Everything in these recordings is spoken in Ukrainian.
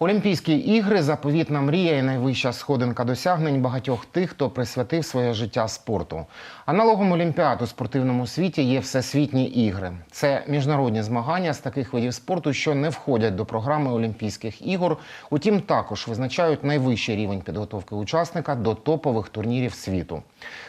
Олімпійські ігри заповітна мрія і найвища сходинка досягнень багатьох тих, хто присвятив своє життя спорту. Аналогом Олімпіад у спортивному світі є всесвітні ігри. Це міжнародні змагання з таких видів спорту, що не входять до програми Олімпійських ігор. Утім, також визначають найвищий рівень підготовки учасника до топових турнірів світу.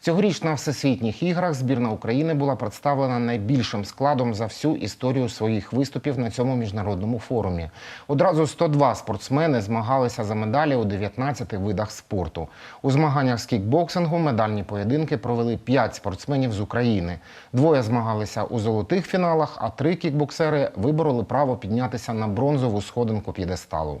Цьогоріч на всесвітніх іграх збірна України була представлена найбільшим складом за всю історію своїх виступів на цьому міжнародному форумі. Одразу 102 спортсмени змагалися за медалі у 19 видах спорту. У змаганнях з кікбоксингу медальні поєдинки провели 5 спортсменів з України. Двоє змагалися у золотих фіналах, а три кікбоксери вибороли право піднятися на бронзову сходинку п'єдесталу.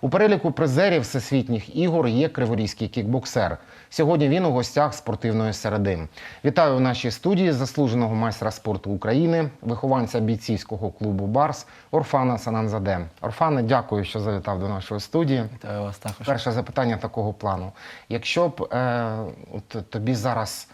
У переліку призерів всесвітніх ігор є криворізький кікбоксер. Сьогодні він у гостях спортивної середи. Вітаю у нашій студії заслуженого майстра спорту України, вихованця бійцівського клубу Барс Орфана Сананзаде. Орфане, дякую, що завітав до нашої студії. Вітаю вас також. Перше запитання такого плану. Якщо б е, от тобі зараз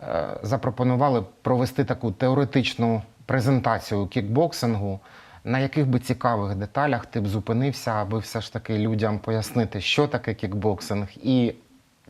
е, запропонували провести таку теоретичну презентацію кікбоксингу, на яких би цікавих деталях ти б зупинився, аби все ж таки людям пояснити, що таке кікбоксинг, і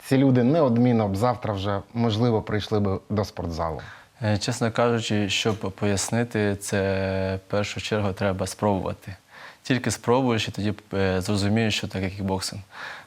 ці люди неодмінно б завтра вже можливо прийшли б до спортзалу. Е, Чесно кажучи, щоб пояснити, це в першу чергу треба спробувати. Тільки спробуєш і тоді е, зрозумієш, що таке кікбоксинг.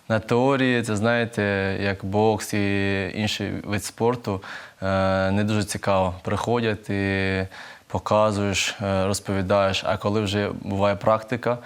На теорії, це знаєте, як бокс і інший вид спорту, е, не дуже цікаво. Приходять і показуєш, е, розповідаєш. А коли вже буває практика,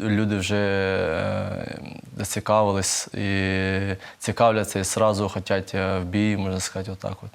люди вже е, зацікавились і цікавляться і одразу хочуть е, в бій, можна сказати, отак от.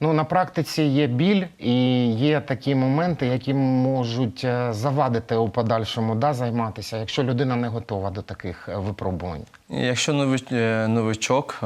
Ну, на практиці є біль і є такі моменти, які можуть е, завадити у подальшому да, займатися, якщо людина не готова до таких е, випробувань. Якщо е, новичок,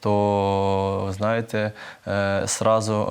то знаєте, сразу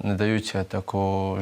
не дають таку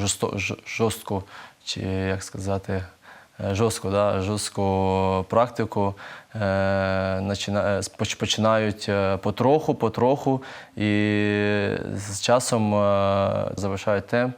жорстку, чи як сказати, жорстку, да, жорстку практику. Е, е, Починають е, потроху, потроху, і з часом завишають темп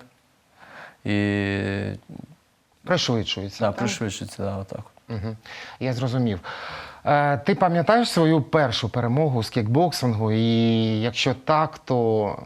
і Пришвидшується. да, так? пришвидшується да, отак. Угу. Я зрозумів. Е, ти пам'ятаєш свою першу перемогу з кікбоксингу? І якщо так, то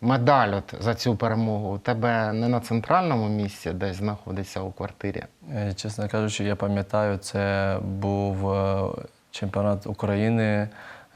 медаль от за цю перемогу у тебе не на центральному місці, десь знаходиться у квартирі. Е, Чесно кажучи, я пам'ятаю, це був е, чемпіонат України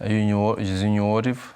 юніор, з юніорів.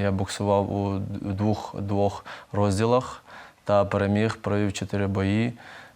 Я боксував у двох, двох розділах та переміг, провів чотири бої.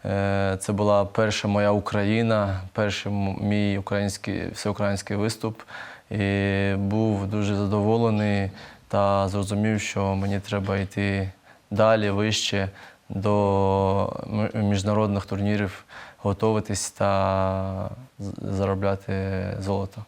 Е, Це була перша моя Україна, перший мій український всеукраїнський виступ. І був дуже задоволений та зрозумів, що мені треба йти далі, вище до міжнародних турнірів, готуватись та заробляти золото.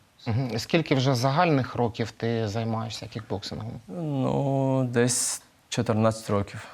Скільки вже загальних років ти займаєшся кікбоксингом? Ну, десь 14 років.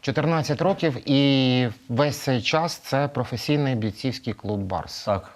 14 років, і весь цей час це професійний бійцівський клуб Барс. Так,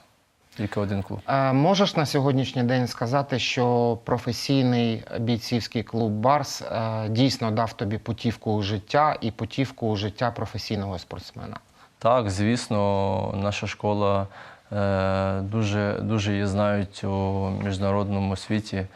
тільки один клуб. Е, Можеш на сьогоднішній день сказати, що професійний бійцівський клуб Барс е, дійсно дав тобі путівку у життя і путівку у життя професійного спортсмена? Так, звісно, наша школа е, дуже, дуже її знають у міжнародному світі,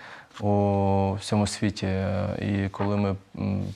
у всьому світі. Е, І коли ми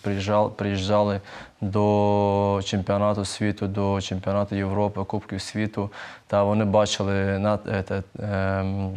приїжджали, приїжджали до чемпіонату світу, до чемпіонату Європи, Кубків світу, та вони бачили на, е, ем,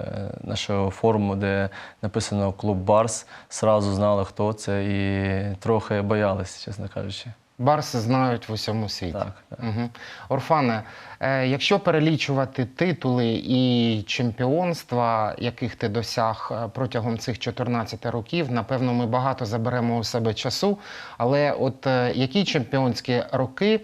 е, нашу форму, де написано клуб Барс, сразу знали, хто це, і трохи боялися, чесно кажучи. Барси знають в усьому світі. Так, так. Угу. Орфане, е, якщо перелічувати титули і чемпіонства, яких ти досяг е, протягом цих 14 років, напевно, ми багато заберемо у себе часу. Але от е, які чемпіонські роки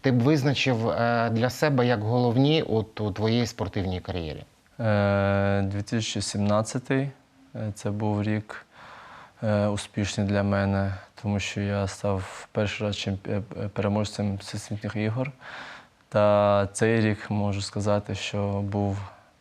ти б визначив для себе як головні от у твоїй спортивній кар'єрі? Е, 2017 е, це був рік успішний для мене, тому що я став перший раз е, е, переможцем всесвітніх ігор. Та цей рік можу сказати, що був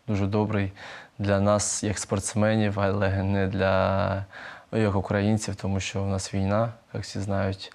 дуже добрий для нас, як спортсменів, але не для як українців, тому що в нас війна, як всі знають.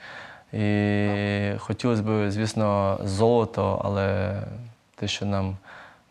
І хотілося б, звісно, золото, але те, що нам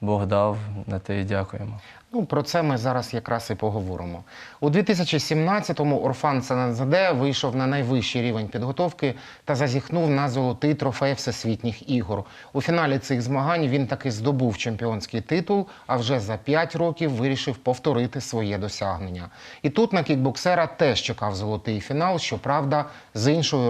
Бог дав, на те і дякуємо. Ну, про це ми зараз якраз і поговоримо. У 2017-му Орфан Санадзаде вийшов на найвищий рівень підготовки та зазіхнув на золотий трофей всесвітніх ігор. У фіналі цих змагань він таки здобув чемпіонський титул, а вже за 5 років вирішив повторити своє досягнення. І тут на кікбоксера теж чекав золотий фінал, щоправда, з іншою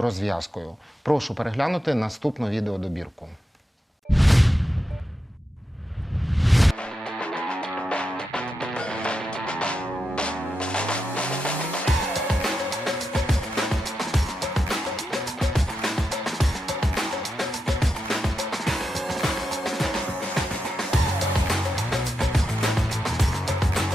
розв'язкою. Прошу переглянути наступну відеодобірку.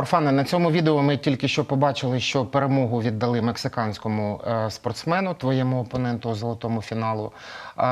Орфане, на цьому відео ми тільки що побачили, що перемогу віддали мексиканському е, спортсмену, твоєму опоненту у золотому фіналу. Е,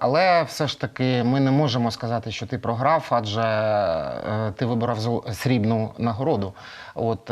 але все ж таки ми не можемо сказати, що ти програв, адже е, ти виборов зол- срібну нагороду. От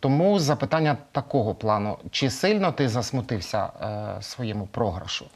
тому запитання такого плану: чи сильно ти засмутився своєму програшу?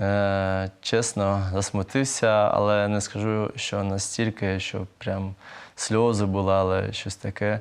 Е, чесно, засмутився, але не скажу, що настільки, що прям сльози були, але щось таке.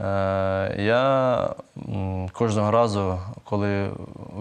Е, я кожного разу, коли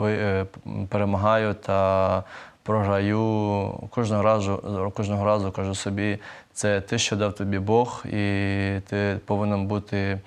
е, перемагаю та програю, кожного разу, кожного разу кажу собі, це те, що дав тобі Бог, і ти повинен бути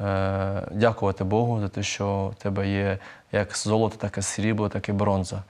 е, дякувати Богу за те, що в тебе є як золото, так і срібло, так і бронза.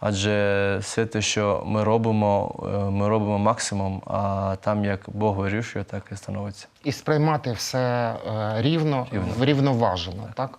Адже все те, що ми робимо, е, ми робимо максимум, а там як Бог вирішує, так і становиться. І сприймати все е, рівно, Рівно. врівноважено, так?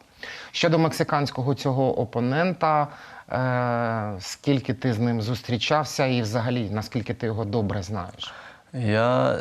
Щодо мексиканського цього опонента, е, скільки ти з ним зустрічався і взагалі наскільки ти його добре знаєш? Я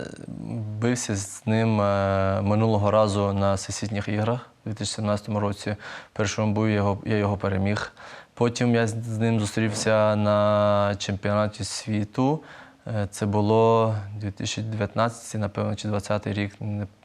бився з ним е, минулого разу на всесвітніх іграх у 2017 році. Першому бою його, я його переміг. Потім я з ним зустрівся на чемпіонаті світу. Е, Це було 2019, напевно, чи 2020 рік,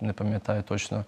не, пам'ятаю точно.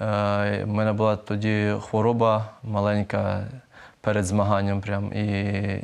Е, У мене була тоді хвороба маленька перед змаганням. Прям, і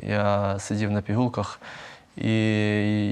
я сидів на пігулках. І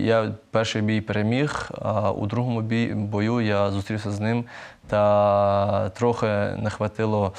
я перший бій переміг, а у другому бою я зустрівся з ним, та трохи не хватило,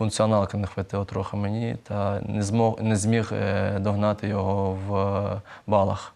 функціоналки не хватило трохи мені, та не змог, не зміг е, догнати його в е, балах.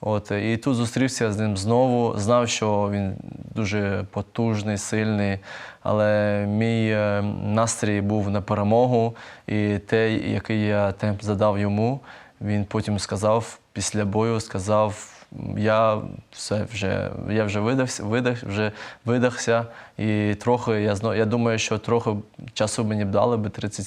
От, і тут зустрівся з ним знову. Знав, що він дуже потужний, сильний, але мій е, настрій був на перемогу. І те, який я темп задав йому, він потім сказав після бою, сказав. Я все вже я вже видався, видах, вже видахся, і трохи я знов, я думаю, що трохи часу мені б дали би 30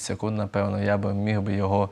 секунд, напевно, я би міг би його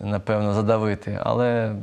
напевно задавити. Але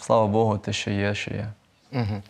слава Богу, те, що є, що є. Угу.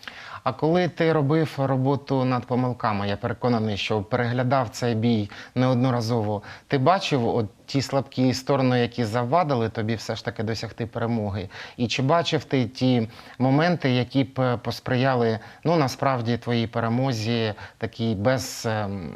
А коли ти робив роботу над помилками, я переконаний, що переглядав цей бій неодноразово. Ти бачив от ті слабкі сторони, які завадили тобі все ж таки досягти перемоги? І чи бачив ти ті моменти, які б е, посприяли ну насправді твоїй перемозі, такій без, ем,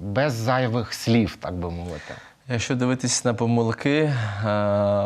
без зайвих слів, так би мовити? Якщо дивитись на помилки, е,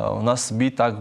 у нас бій так,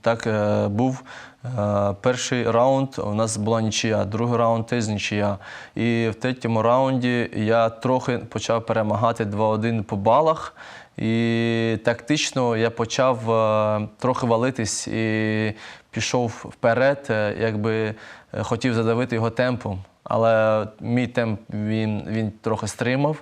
так е, був. Е, Перший раунд у нас була нічия, другий раунд теж нічия. І в третьому раунді я трохи почав перемагати 2-1 по балах. І тактично я почав е, трохи валитись і пішов вперед, е, якби хотів задавити його темпом. Але мій темп він, він трохи стримав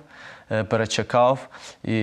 перечекав. І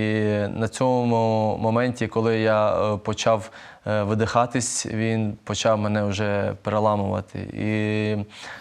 на цьому моменті, коли я почав видихатись, він почав мене вже переламувати. І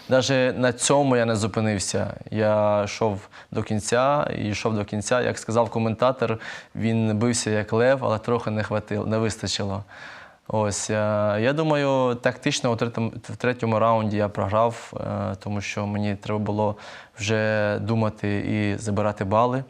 навіть на цьому я не зупинився. Я йшов до кінця і йшов до кінця. Як сказав коментатор, він бився як лев, але трохи не хватило, не вистачило. Ось е, я думаю, тактично у третьому, в третьому раунді я програв, е, тому що мені треба було вже думати і забирати бали,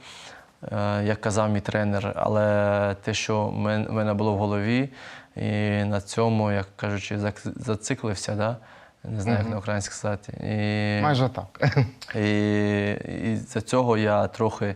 е, як казав мій тренер. Але те, що в мене було в голові, і на цьому, як кажучи, зациклився, да? не знаю, як на українській сказати. І... Майже так. І, і за цього я трохи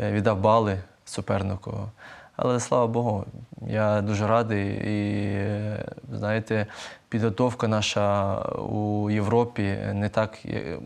е, віддав бали супернику. Але слава Богу, я дуже радий. І е, знаєте, підготовка наша у Європі не так е,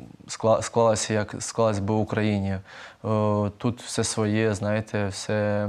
склалася, як склалась би в Україні. Тут все своє, знаєте, все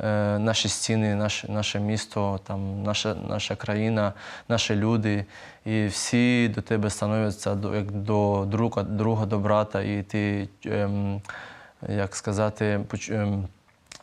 е, наші стіни, наше, наше місто, там, наша, наша країна, наші люди. І всі до тебе становляться як до друга, друга до брата, і ти, ем, як сказати, ем,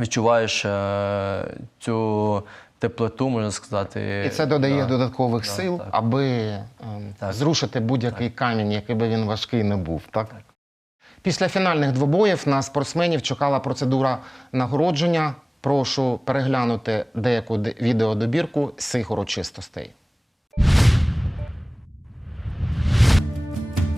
відчуваєш е, цю теплоту, можна сказати. І це додає Да. додаткових Да, сил, так. аби ем, Так. зрушити будь-який камінь, який би він важкий не був. Так? Після фінальних двобоїв на спортсменів чекала процедура нагородження. Прошу переглянути деяку відеодобірку з цих урочистостей.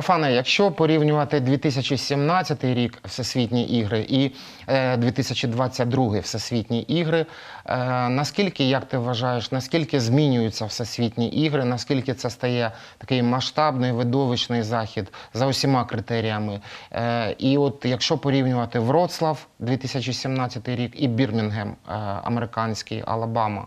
Орфане, якщо порівнювати 2017 рік Всесвітні ігри і е, 2022 Всесвітні ігри, е, наскільки, як ти вважаєш, наскільки змінюються Всесвітні ігри, наскільки це стає такий масштабний видовищний захід за усіма критеріями? Е, і от якщо порівнювати Вроцлав 2017 рік і Бірмінгем, е, американський Алабама,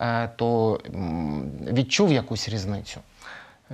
е, то відчув якусь різницю?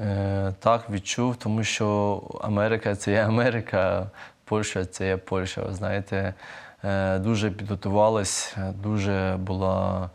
Е, так, відчув, тому що Америка це є Америка, Польща це є Польща. Ви знаєте, е, дуже підготувалась, дуже була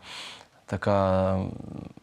така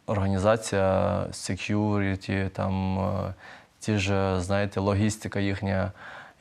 організація security, там е, ті ж, знаєте, логістика їхня.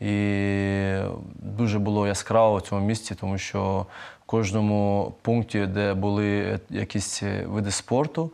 І дуже було яскраво в цьому місці, тому що в кожному пункті, де були якісь види спорту,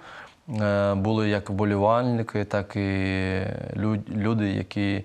були як вболівальники, так і люди, які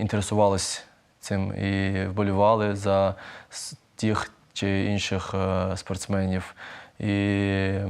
інтересувалися цим і вболівали за тих чи інших е, спортсменів. І е,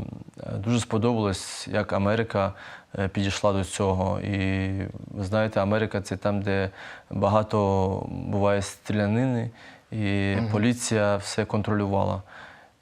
дуже сподобалось, як Америка е, підійшла до цього. І ви знаєте, Америка це там, де багато буває стрілянини, і поліція все контролювала.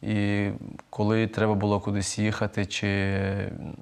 І коли треба було кудись їхати, чи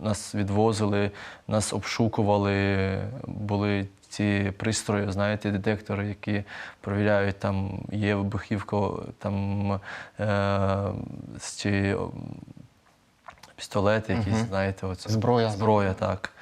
нас відвозили, нас обшукували, були ці пристрої, знаєте, детектори, які перевіряють, там є вибухівка, там е, чи пістолети, якісь, Мгм. знаєте, оце. Зброя. Зброя, так.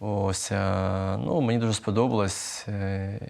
Ось, е, ну, мені дуже сподобалось. е,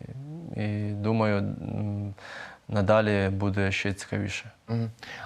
І думаю, надалі буде ще цікавіше.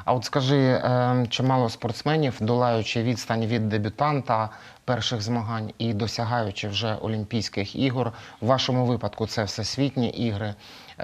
А от скажи, е, чимало спортсменів, долаючи відстань від дебютанта перших змагань і досягаючи вже Олімпійських ігор, в вашому випадку це всесвітні ігри,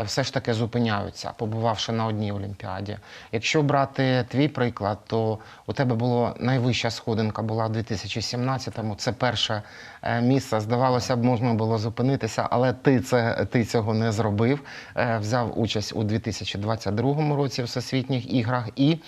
все ж таки зупиняються, побувавши на одній Олімпіаді. Якщо брати твій приклад, то у тебе була найвища сходинка була в 2017-му. Це перше е, місце. Здавалося б, можна було зупинитися, але ти це ти цього не зробив. Е, Взяв участь у 2022 році в всесвітніх іграх і.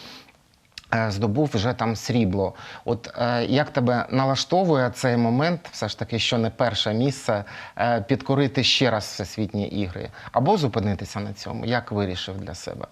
Е, Здобув вже там срібло. От е, як тебе налаштовує цей момент, все ж таки, що не перше місце, е, підкорити ще раз всесвітні ігри або зупинитися на цьому? Як вирішив для себе?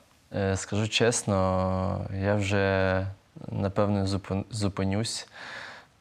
Скажу чесно, я вже напевно зупинюсь,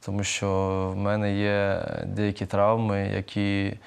тому що в мене є деякі травми, які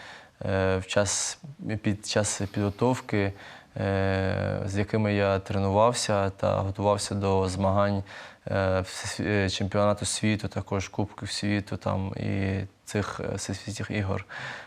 в час, під час підготовки, з якими я тренувався та готувався до змагань е, е, чемпіонату світу, також Кубків світу там, і цих е, всесвітніх ігор.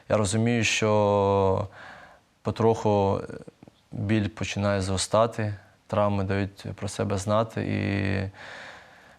Я розумію, що потроху біль починає зростати, травми дають про себе знати. І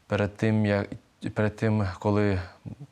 перед тим, як, перед тим коли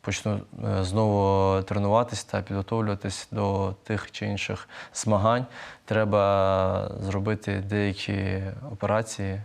почну е, знову тренуватися та підготовлюватись до тих чи інших змагань, треба зробити деякі операції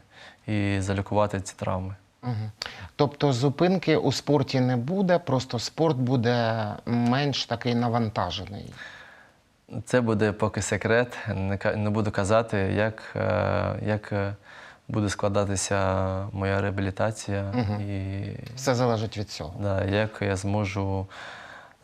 і залікувати ці травми. Угу. Тобто зупинки у спорті не буде, просто спорт буде менш такий навантажений. Це буде поки секрет. Не, буду казати, як, е, як е, буде складатися моя реабілітація Мгм. і Все залежить від цього. да, як я зможу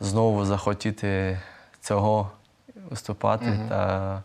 знову захотіти цього виступати Мгм. та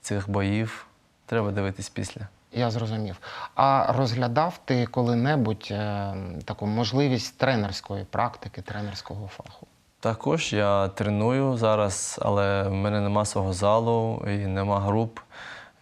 цих боїв. Треба дивитись після. Я зрозумів. А розглядав ти коли-небудь е, таку можливість тренерської практики, тренерського фаху? Також я треную зараз, але в мене нема свого залу і нема груп.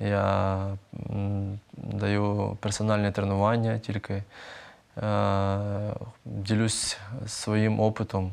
Я даю персональне тренування тільки. Е, ділюсь своїм опитом,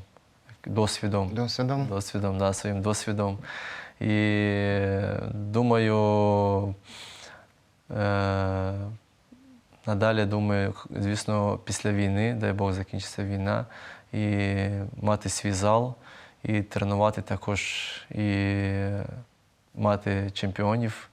досвідом. Досвідом? Досвідом, да, своїм досвідом. І думаю, е, надалі думаю, звісно, після війни, дай Бог закінчиться війна, і мати свій зал, і тренувати також, і мати чемпіонів.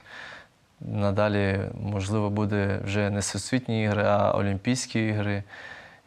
Надалі, можливо, буде вже не всесвітні ігри, а Олімпійські ігри.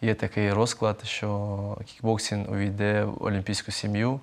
Є такий розклад, що кікбоксинг увійде в олімпійську сім'ю.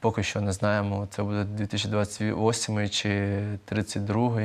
Поки що не знаємо, це буде 2028 чи 32.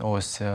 Ось. е,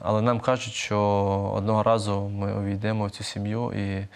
Але нам кажуть, що одного разу ми увійдемо в цю сім'ю і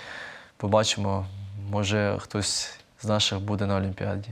побачимо, може хтось з наших буде на Олімпіаді.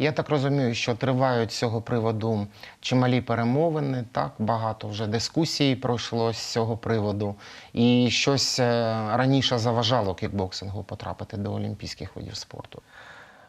Я так розумію, що тривають з цього приводу чималі перемовини, так багато вже дискусій пройшло з цього приводу, і щось е, раніше заважало кікбоксингу потрапити до олімпійських видів спорту.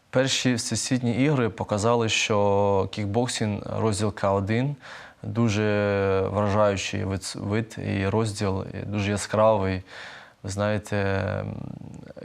Перші всесвітні ігри показали, що кікбоксинг розділ К1 дуже вражаючий вид, вид і розділ, дуже яскравий. Ви знаєте,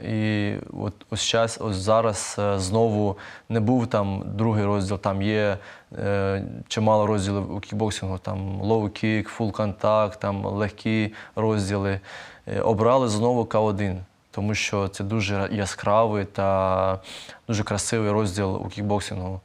і от ось час, ось зараз е, знову не був там другий розділ, там є е, чимало розділів у кікбоксингу, там full contact, там легкі розділи. Е, Обрали знову К1 тому що це дуже яскравий та дуже красивий розділ у кікбоксингу.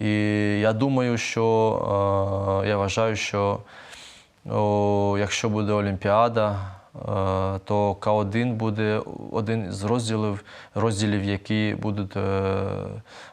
І я думаю, що е, я вважаю, що о, якщо буде Олімпіада, то К1 буде один з розділів, розділів які будуть е,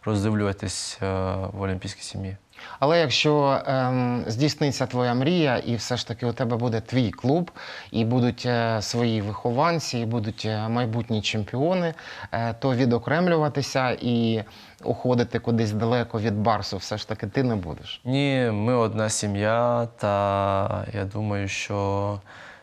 роздивлюватись е, в Олімпійській сім'ї. Але якщо ем, здійсниться твоя мрія, і все ж таки у тебе буде твій клуб, і будуть е, свої вихованці, і будуть е, майбутні чемпіони, е, то відокремлюватися і уходити кудись далеко від барсу, все ж таки ти не будеш. Ні, ми одна сім'я, та я думаю, що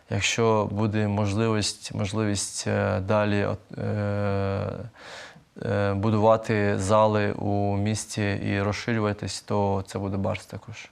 якщо буде можливість, можливість е, далі е, е, будувати зали у місті і розширюватись, то це буде Барс також.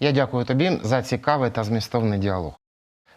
Я дякую тобі за цікавий та змістовний діалог.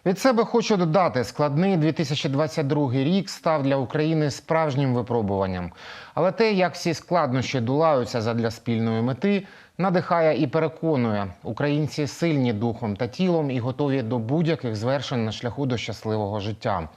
Від себе хочу додати, складний 2022 рік став для України справжнім випробуванням. Але те, як всі складнощі долаються задля спільної мети, Надихає і переконує, українці сильні духом та тілом і готові до будь-яких звершень на шляху до щасливого життя.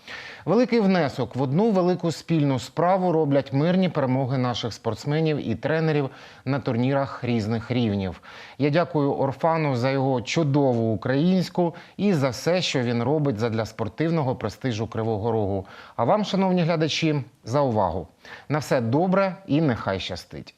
Великий внесок в одну велику спільну справу роблять мирні перемоги наших спортсменів і тренерів на турнірах різних рівнів. Я дякую Орфану за його чудову українську і за все, що він робить задля спортивного престижу Кривого Рогу. А вам, шановні глядачі, за увагу. На все добре і нехай щастить.